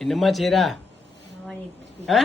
என்னம்மா செய்றா? ஆ?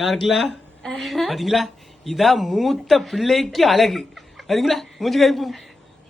யாருக்குலா? பாத்தீங்களா? இதான் மூத்த பிள்ளைக்கு அழகு. பாத்தீங்களா? மூஞ்சி கைப்பு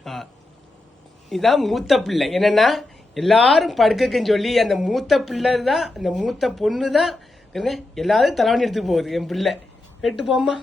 ஆ. இதான் மூத்த பிள்ளை. என்னன்னா எல்லாரும் படுக்கக்குன்னு சொல்லி அந்த மூத்த பிள்ளை தான் அந்த மூத்த பொண்ணு தான் எல்லாரும் தலைவணி எடுத்து போகுது என் பிள்ளை. எட்டு போம்மா.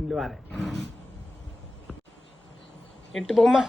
இங்க வரேன். எட்டு போம்மா.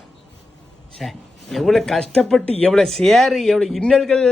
சார் எவ்வளோ கஷ்டப்பட்டு எவ்வளோ சேரு எவ்வளோ இன்னல்கள்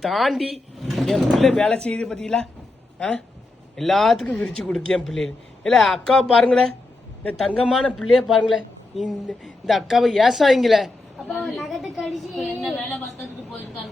தாண்டி என் பிள்ளை வேலை செய்யுது பார்த்தீங்களா ஆ? எல்லாத்துக்கும் விரிச்சு கொடுக்க என் பிள்ளைகள் இல்லை அக்காவை பாருங்களேன். இந்த தங்கமான பிள்ளைய பாருங்களேன். இந்த இந்த அக்காவை ஏசாயிங்களே.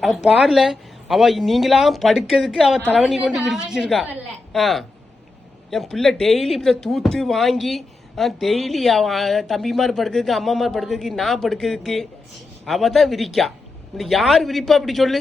அவ பாருல அவ நீங்களாம் படுக்கிறதுக்கு அவ தலைவணி கொண்டு விரிச்சிருக்கா. ஆ. என் பிள்ளை டெய்லி இப்படி தூத்து வாங்கி டெய்லி தம்பிமார் படுக்கிறதுக்கு அம்மாமார் படுக்கிறதுக்கு நான் படுக்கிறதுக்கு அவ தான் விரிக்கா. இந்த யார் விரிப்பா அப்படி சொல்லு?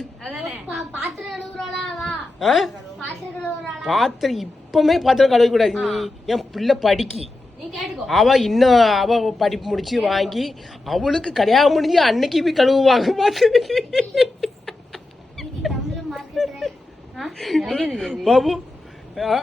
ஆ? பாத்திரம் இப்பவுமே பாத்திரம் கழுவ கூடாது நீ என் பிள்ளை படிக்கி. அவ இன்னும் அவ படிப்பு முடிச்சு வாங்கி அவளுக்கு கல்யாணம் முடிஞ்சு அன்னைக்கு போய் கழுவுவாங்க பார்த்து பாபு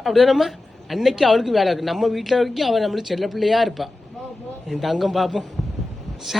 அப்படிதானம்மா? அன்னைக்கு அவளுக்கு வேலை இருக்கு. நம்ம வீட்டில் வரைக்கும் அவள் நம்மளுக்கு செல்ல பிள்ளையா இருப்பா. என் தங்கம் பார்ப்போம் சே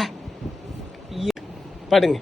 பாடுங்க.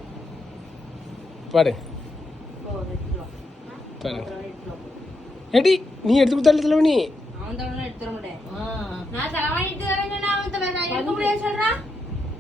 பாடுங்க. பாடுங்க ஏடி நீ எடுத்து கொடுத்தால தலைவனி?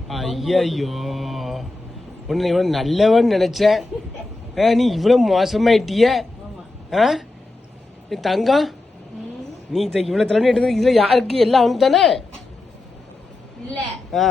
ஐயோ உன்னை இவ்வளோ நல்லவன் நினைச்சேன். ஆ, நீ இவ்வளோ மோசமாயிட்டிய. ஆ? தங்கம்? நீ இத இவ்வளோ தலைவனி எடுத்து இதில் யாருக்கு? எல்லாம் அவனுக்கு தானே? இல்ல. ஆ.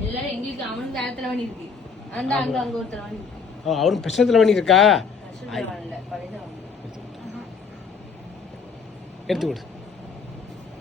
எல்லாரும் எங்களுக்கு அவன் வேற தலைவணி இருக்கு. அந்த அங்க அங்க ஒரு தலைவணி இருக்கு ஓ, அவனுக்கு இருக்கா? அசல் தலைவணி தலைவணி எடுத்து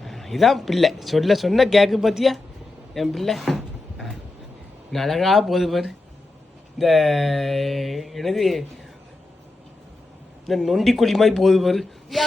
ஆ, இதான் பிள்ளை. சொல்ல சொன்ன கேக்கு பார்த்தியா என் பிள்ளை? ஆ, அழகா போகுது பாரு. இந்த என்னது? இந்த நொண்டி கொடி மாதிரி போகுது பாரு. ஆ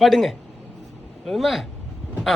பாடுங்க. போதுமா ஆ.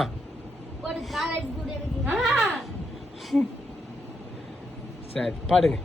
சரி பாடுங்க.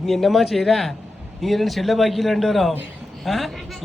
நீ என்னம்மா செய்யற நீ என்ன செல்ல பாக்கியில் ரெண்டு வரும் ஆ?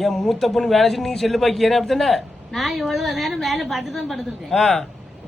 என் மூத்த பொண்ணு வேலை செஞ்சு நீ செல்ல பாக்கியற அப்படித்தானே? நான் எவ்வளவு நேரம் வேலை பார்த்து தான் படுத்திருக்கேன். ஆ.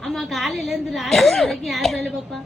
ஆமா காலையில இருந்து ராத்திரி வரைக்கும் யார் வேலை பார்ப்பா?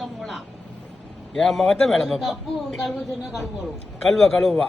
தான் போலாம். என் மகத்தான் வேலை பார்ப்பா. கழுவ சொன்னா கழுவோம் கழுவா கழுவா நானும் கழுவா.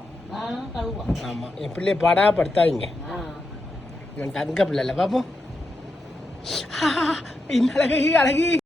ஆமாம் என் பிள்ளைய பாடா படுத்தாதீங்க. என் தங்க பிள்ளை இல்லை. பார்ப்போம் இன்ன அழகு அழகு.